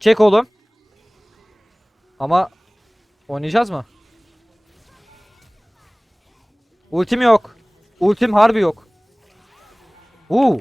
Çek oğlum. Ama oynayacağız mı? Ultim yok. Ultim harbi yok. Uuu.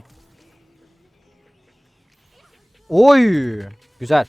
Oy. Güzel.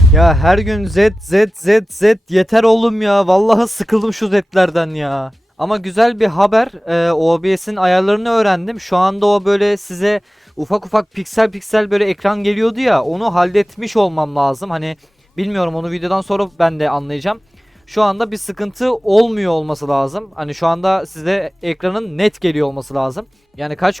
Ya her gün Z Z Z Z yeter oğlum ya. Vallahi sıkıldım şu Z'lerden ya. Ama güzel bir haber. Ee, OBS'in ayarlarını öğrendim. Şu anda o böyle size ufak ufak piksel piksel böyle ekran geliyordu ya. Onu halletmiş olmam lazım. Hani bilmiyorum onu videodan sonra ben de anlayacağım. Şu anda bir sıkıntı olmuyor olması lazım. Hani şu anda size ekranın net geliyor olması lazım. Yani kaç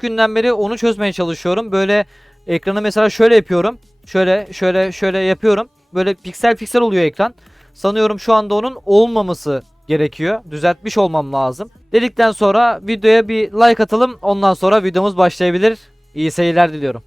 günden beri onu çözmeye çalışıyorum. Böyle ekranı mesela şöyle yapıyorum. Şöyle şöyle şöyle yapıyorum. Böyle piksel piksel oluyor ekran. Sanıyorum şu anda onun olmaması gerekiyor. Düzeltmiş olmam lazım. Dedikten sonra videoya bir like atalım. Ondan sonra videomuz başlayabilir. İyi seyirler diliyorum.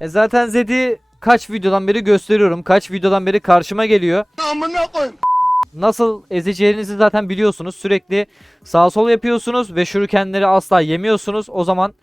E zaten Zed'i kaç videodan beri gösteriyorum. Kaç videodan beri karşıma geliyor. Nasıl ezeceğinizi zaten biliyorsunuz. Sürekli sağ sol yapıyorsunuz ve şurukenleri asla yemiyorsunuz. O zaman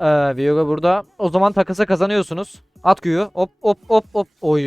ee, Viyoga burada. O zaman takasa kazanıyorsunuz. At Q'yu. Hop hop hop hop. Oy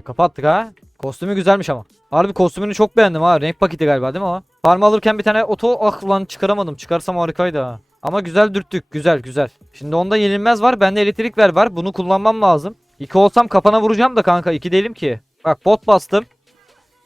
kapattık ha. Kostümü güzelmiş ama. Harbi kostümünü çok beğendim ha. Renk paketi galiba değil mi o? Farm alırken bir tane oto ah çıkaramadım. Çıkarsam harikaydı ha. Ama güzel dürttük. Güzel güzel. Şimdi onda yenilmez var. Bende elektrik ver var. Bunu kullanmam lazım. İki olsam kafana vuracağım da kanka. iki değilim ki. Bak pot bastım.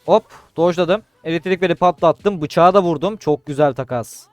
Hop dojladım. Elektrik veri patlattım. Bıçağı da vurdum. Çok güzel takas.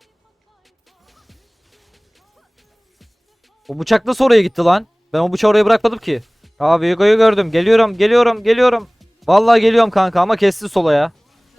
O bıçak nasıl oraya gitti lan? Ben o bıçağı oraya bırakmadım ki. Aa Vigo'yu gördüm. Geliyorum, geliyorum, geliyorum. Vallahi geliyorum kanka ama kesti sola ya.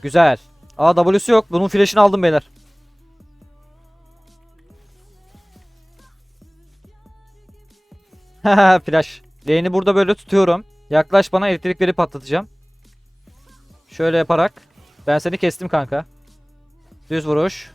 Güzel. Aa W'su yok. Bunun flash'ını aldım beyler. Flash. Lane'i burada böyle tutuyorum. Yaklaş bana elektrik verip patlatacağım. Şöyle yaparak. Ben seni kestim kanka. Düz vuruş.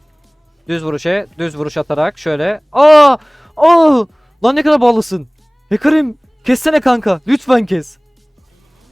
Düz vuruşa, düz vuruş atarak şöyle. Aa! Aa! Lan ne kadar bağlısın. Hacker'im kessene kanka. Lütfen kes.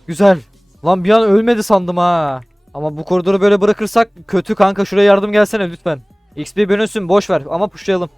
Güzel. Lan bir an ölmedi sandım ha. Ama bu koridoru böyle bırakırsak kötü kanka. Şuraya yardım gelsene lütfen. XP bölünsün boş ver ama pushlayalım.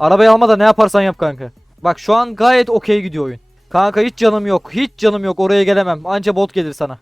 Arabayı alma da ne yaparsan yap kanka. Bak şu an gayet okey gidiyor oyun. Kanka hiç canım yok. Hiç canım yok. Oraya gelemem. Anca bot gelir sana.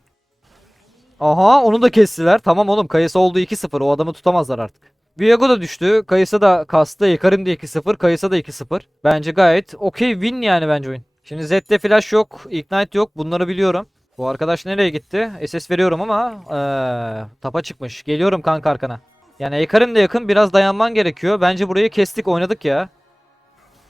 Aha onu da kestiler. Tamam oğlum kayısı oldu 2-0. O adamı tutamazlar artık. Viego da düştü. Kayısı da kastı. Yıkarım da 2-0. Kayısı da 2-0. Bence gayet okey win yani bence oyun. Şimdi Z'de flash yok. Ignite yok. Bunları biliyorum. Bu arkadaş nereye gitti? SS veriyorum ama ee, tapa çıkmış. Geliyorum kanka arkana. Yani Yıkarım da yakın. Biraz dayanman gerekiyor. Bence burayı kestik oynadık ya.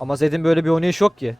Ama Zed'in böyle bir oynayış yok ki.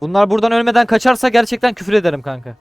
Bunlar buradan ölmeden kaçarsa gerçekten küfür ederim kanka.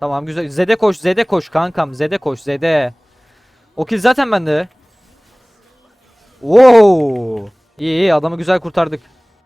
Tamam güzel. Zede koş, Zede koş kankam. Zede koş, Zede. O kill zaten bende. Wow. İyi iyi adamı güzel kurtardık.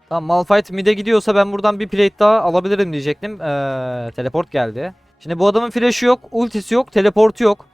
Tamam Malphite mid'e gidiyorsa ben buradan bir plate daha alabilirim diyecektim. Ee, teleport geldi. Şimdi bu adamın flash'ı yok, ultisi yok, teleportu yok.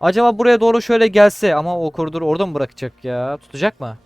Acaba buraya doğru şöyle gelse ama o koridoru orada mı bırakacak ya? Tutacak mı?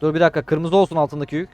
Dur bir dakika kırmızı olsun altındaki yük.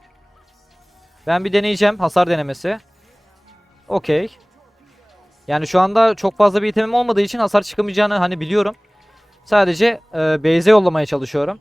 Ben bir deneyeceğim hasar denemesi. Okey. Yani şu anda çok fazla bir itemim olmadığı için hasar çıkamayacağını hani biliyorum. Sadece e, base'e yollamaya çalışıyorum.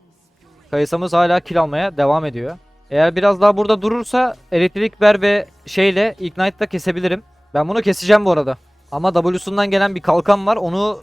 Kayısamız hala kill almaya devam ediyor. Eğer biraz daha burada durursa elektrik ver ve şeyle ignite'la kesebilirim. Ben bunu keseceğim bu arada. Ama W'sundan gelen bir kalkan var. Onu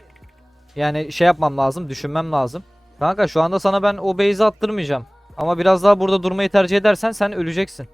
yani şey yapmam lazım, düşünmem lazım. Kanka şu anda sana ben o base'i attırmayacağım. Ama biraz daha burada durmayı tercih edersen sen öleceksin.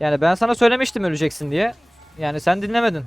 Yani ben sana söylemiştim öleceksin diye. Yani sen dinlemedin.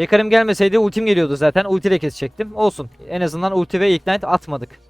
Hacker'im gelmeseydi ultim geliyordu zaten. Ulti de kesecektim. Olsun. En azından ulti ve ignite atmadık.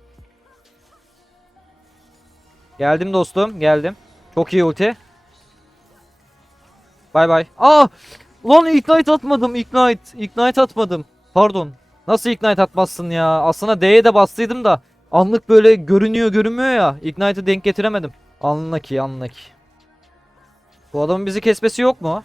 Geldim dostum. Geldim. Çok iyi ulti. Bay bay. Aa! Lan ignite atmadım. Ignite. Ignite atmadım. Pardon. Nasıl ignite atmazsın ya? Aslında D'ye de bastıydım da. Anlık böyle görünüyor görünmüyor ya. Ignite'ı denk getiremedim. Anlık iyi anlık. Bu adamın bizi kesmesi yok mu?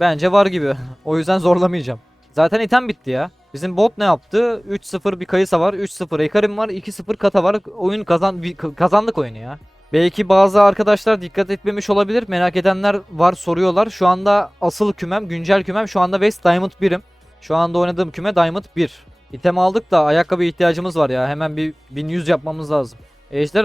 Bence var gibi. o yüzden zorlamayacağım. Zaten item bitti ya. Bizim bot ne yaptı? 3-0 bir kayısa var. 3-0 Ekarim var. 2-0 kata var. Oyun kazan kazandık oyunu ya. Belki bazı arkadaşlar dikkat etmemiş olabilir. Merak edenler var soruyorlar. Şu anda asıl kümem, güncel kümem şu anda West Diamond 1'im. Şu anda oynadığım küme Diamond 1. İtem aldık da ayakkabı ihtiyacımız var ya. Hemen bir 1100 yapmamız lazım. Ejder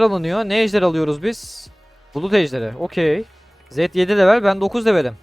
alınıyor. Ne ejder alıyoruz biz? Bulut ejderi. Okey. Z 7 level ben 9 levelim.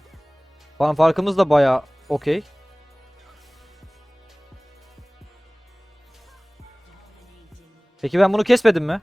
Farkımız da baya okey. Peki ben bunu kesmedim mi?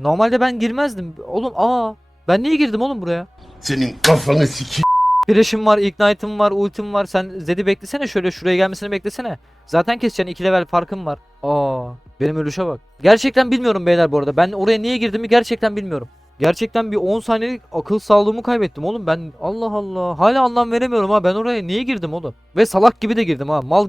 Normalde ben girmezdim. Oğlum aa ben niye girdim oğlum buraya? Senin kafanı siki. Flash'ım var, Ignite'ım var, ultim var. Sen Zed'i beklesene şöyle şuraya gelmesini beklesene. Zaten keseceksin 2 level farkım var. Aa, benim ölüşe bak. Gerçekten bilmiyorum beyler bu arada. Ben oraya niye girdiğimi gerçekten bilmiyorum. Gerçekten bir 10 saniyelik akıl sağlığımı kaybettim oğlum. Ben Allah Allah. Hala anlam veremiyorum ha. Ben oraya niye girdim oğlum? Ve salak gibi de girdim ha. Mal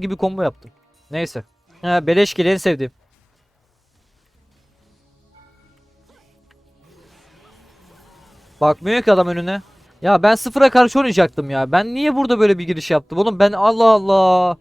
gibi combo yaptım. Neyse. Ha, beleş kill en sevdiğim. Bakmıyor ki adam önüne. Ya ben sıfıra karşı oynayacaktım ya. Ben niye burada böyle bir giriş yaptım oğlum? Ben Allah Allah.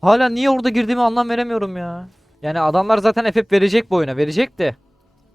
Hala niye orada girdiğimi anlam veremiyorum ya. Yani adamlar zaten FF verecek bu oyuna. Verecek de.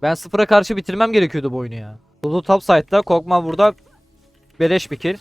Ben sıfıra karşı bitirmem gerekiyordu bu oyunu ya. Lulu top side'da. Kokma burada. Beleş bir kill.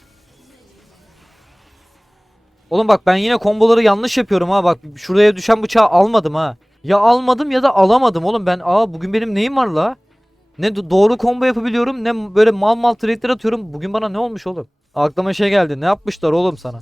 Oğlum bak ben yine komboları yanlış yapıyorum ha. Bak şuraya düşen bıçağı almadım ha. Ya almadım ya da alamadım oğlum. Ben aa bugün benim neyim var la? Ne do- doğru combo yapabiliyorum ne böyle mal mal trade'ler atıyorum. Bugün bana ne olmuş oğlum? Aklıma şey geldi. Ne yapmışlar oğlum sana?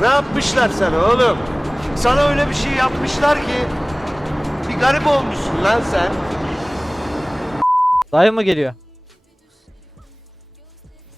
Ne yapmışlar sana oğlum? Sana öyle bir şey yapmışlar ki bir garip olmuşsun lan sen. Dive mı geliyor?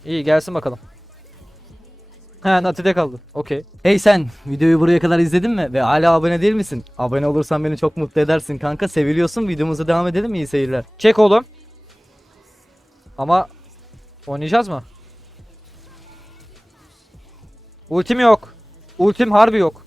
İyi gelsin bakalım. He Nati'de kaldı. Okey. Hey sen videoyu buraya kadar izledin mi ve hala abone değil misin? Abone olursan beni çok mutlu edersin kanka seviliyorsun videomuza devam edelim mi iyi seyirler. Çek oğlum. Ama oynayacağız mı? Ultim yok. Ultim harbi yok.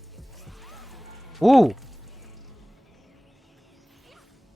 Uuu.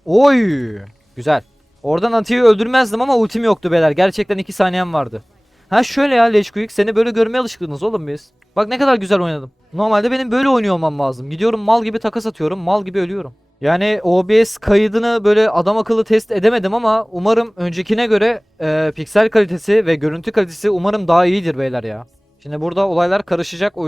Oy. Güzel. Oradan Ati'yi öldürmezdim ama ultim yoktu beyler. Gerçekten 2 saniyem vardı. Ha şöyle ya Leş Quick seni böyle görmeye alışkınız oğlum biz. Bak ne kadar güzel oynadım. Normalde benim böyle oynuyor olmam lazım. Gidiyorum mal gibi takas atıyorum. Mal gibi ölüyorum. Yani OBS kaydını böyle adam akıllı test edemedim ama umarım öncekine göre e, piksel kalitesi ve görüntü kalitesi umarım daha iyidir beyler ya. Şimdi burada olaylar karışacak o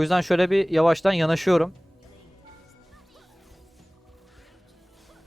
yüzden şöyle bir yavaştan yanaşıyorum.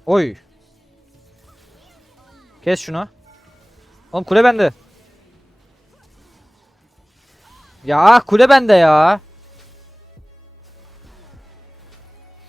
Oy. Kes şunu. Oğlum kule bende. Ya kule bende ya.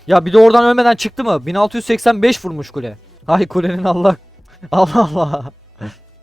Ya bir de oradan ölmeden çıktı mı? 1685 vurmuş kule. Ay kulenin Allah. Allah Allah.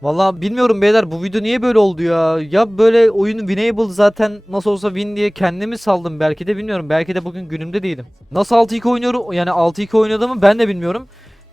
Vallahi bilmiyorum beyler bu video niye böyle oldu ya? Ya böyle oyunu winnable zaten nasıl olsa win diye kendimi saldım belki de bilmiyorum. Belki de bugün günümde değilim. Nasıl 6-2 oynuyorum yani 6-2 oynadığımı ben de bilmiyorum.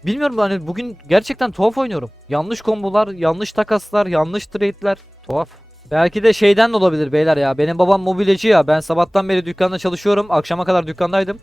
Bilmiyorum hani bugün gerçekten tuhaf oynuyorum. Yanlış kombolar, yanlış takaslar, yanlış trade'ler. Tuhaf. Belki de şeyden de olabilir beyler ya. Benim babam mobilyacı ya. Ben sabahtan beri dükkanda çalışıyorum. Akşama kadar dükkandaydım.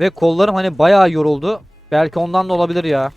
Ve kollarım hani bayağı yoruldu. Belki ondan da olabilir ya.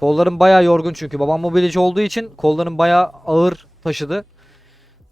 Kollarım bayağı yorgun çünkü. Babam mobilyacı olduğu için kollarım bayağı ağır taşıdı.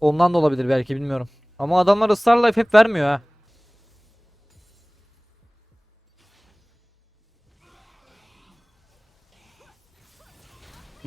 Ondan da olabilir belki bilmiyorum. Ama adamlar ısrarla hep vermiyor ha.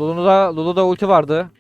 Lulu'da Lulu'da ulti vardı.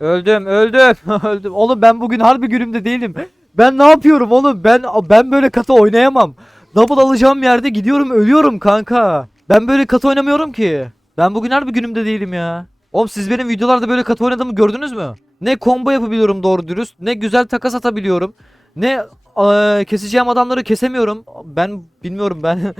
Öldüm, öldüm, öldüm. Oğlum ben bugün harbi günümde değilim. Ben ne yapıyorum oğlum? Ben ben böyle katı oynayamam. Double alacağım yerde gidiyorum ölüyorum kanka. Ben böyle katı oynamıyorum ki. Ben bugün harbi günümde değilim ya. Oğlum siz benim videolarda böyle katı oynadığımı gördünüz mü? Ne combo yapabiliyorum doğru dürüst, ne güzel takas atabiliyorum. Ne eee, keseceğim adamları kesemiyorum. Ben bilmiyorum ben.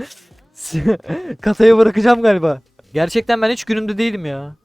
Kataya bırakacağım galiba. Gerçekten ben hiç günümde değilim ya.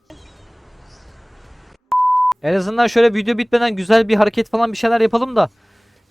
En azından şöyle video bitmeden güzel bir hareket falan bir şeyler yapalım da.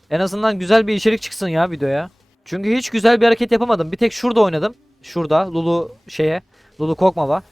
En azından güzel bir içerik çıksın ya videoya. Çünkü hiç güzel bir hareket yapamadım. Bir tek şurada oynadım. Şurada Lulu şeye. Lulu Kokmava.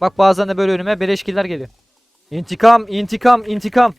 Bak bazen de böyle önüme beleşkiller geliyor. İntikam, intikam, intikam.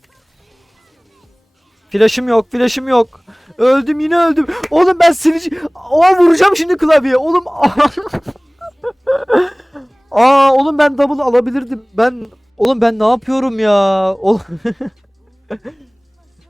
Flash'ım yok, flash'ım yok. Öldüm yine öldüm. Oğlum ben silici... Aa vuracağım şimdi klavyeye. Oğlum... Aa oğlum ben double alabilirdim. Ben... Oğlum ben ne yapıyorum ya? Oğlum...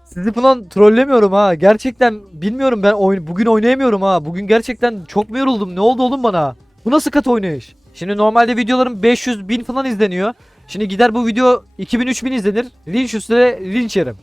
Sizi falan trollemiyorum ha. Gerçekten bilmiyorum ben oyun bugün oynayamıyorum ha. Bugün gerçekten çok mu yoruldum? Ne oldu oğlum bana? Bu nasıl kat oynayış? Şimdi normalde videolarım 500 bin falan izleniyor. Şimdi gider bu video 2000 3000 izlenir. Linç üstüne linç yerim.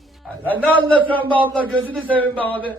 Ne anlatıyorsun be abla gözünü seveyim be abi.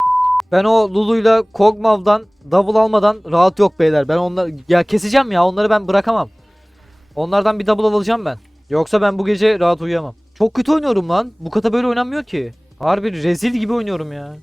Ben o Lulu'yla Kog'Maw'dan double almadan rahat yok beyler. Ben onları ya keseceğim ya onları ben bırakamam. Onlardan bir double alacağım ben. Yoksa ben bu gece rahat uyuyamam. Çok kötü oynuyorum lan. Bu kata böyle oynanmıyor ki. Harbi rezil gibi oynuyorum ya.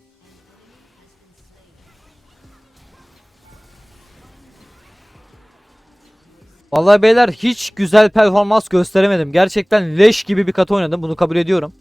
Vallahi beyler hiç güzel performans gösteremedim. Gerçekten leş gibi bir kata oynadım. Bunu kabul ediyorum.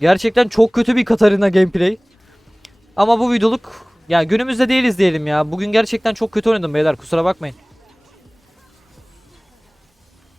Gerçekten çok kötü bir Katarina gameplay. Ama bu videoluk ya günümüzde değiliz diyelim ya. Bugün gerçekten çok kötü oynadım beyler. Kusura bakmayın.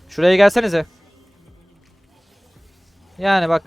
Şuraya gelsenize. Yani bak.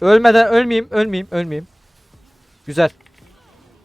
Ölmeden ölmeyeyim, ölmeyeyim, ölmeyeyim. Güzel.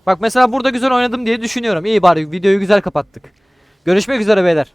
Bak mesela burada güzel oynadım diye düşünüyorum. İyi bari videoyu güzel kapattık. Görüşmek üzere beyler.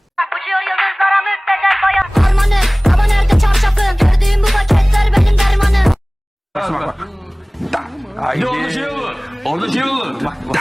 Orada şey olur. Orada şey olur. Bak, bak.